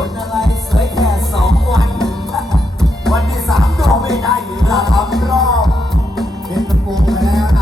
คนอะไรสวยแค่สองวัน วันที่สามดวไม่ได้เรืละทำรอบเป็นกระโกงแล้ว